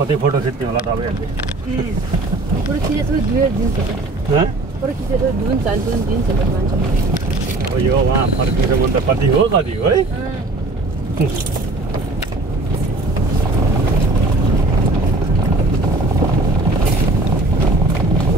कतै फोटो खिच्ने होला तपाईँहरूले। अब यो उहाँ फर्किन्छ त कति हो कति हो है?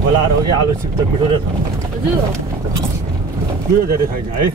बोलाएर हो कि आलु सिप त? मिठो नै छ पिरो धेरै छैन है?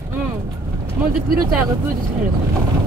म त पिरो चाहेको पिरो छैन